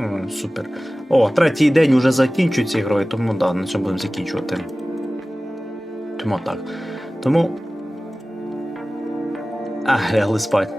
Ну, супер. О, третій день вже закінчується ігрою, тому да, на цьому будемо закінчувати. Тому так. Тому. А, лягли спать.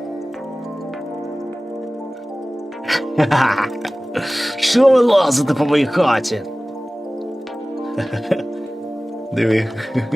Що ви лазите по моїй хаті? Диви.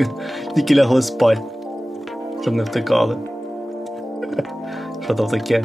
Тільки лягли спать. Щоб не втикали. Що там таке?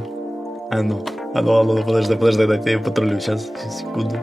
А ну, а ну, а ну, подожди, подожди, дайте я патрулю сейчас, секунду.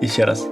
І ще раз.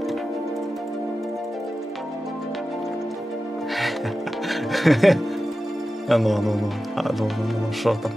А ну, а ну, ну, а ну, ну, ну, ну, що там?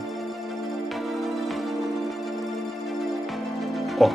О!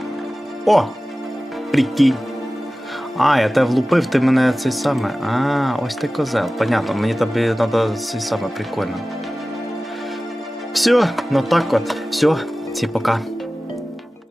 О! Прикинь! А, я тебе влупив, ти мене цей саме. А, ось ти козел. Понятно, мені тобі треба цей саме прикольно. Все, ну так от, все, ці пока.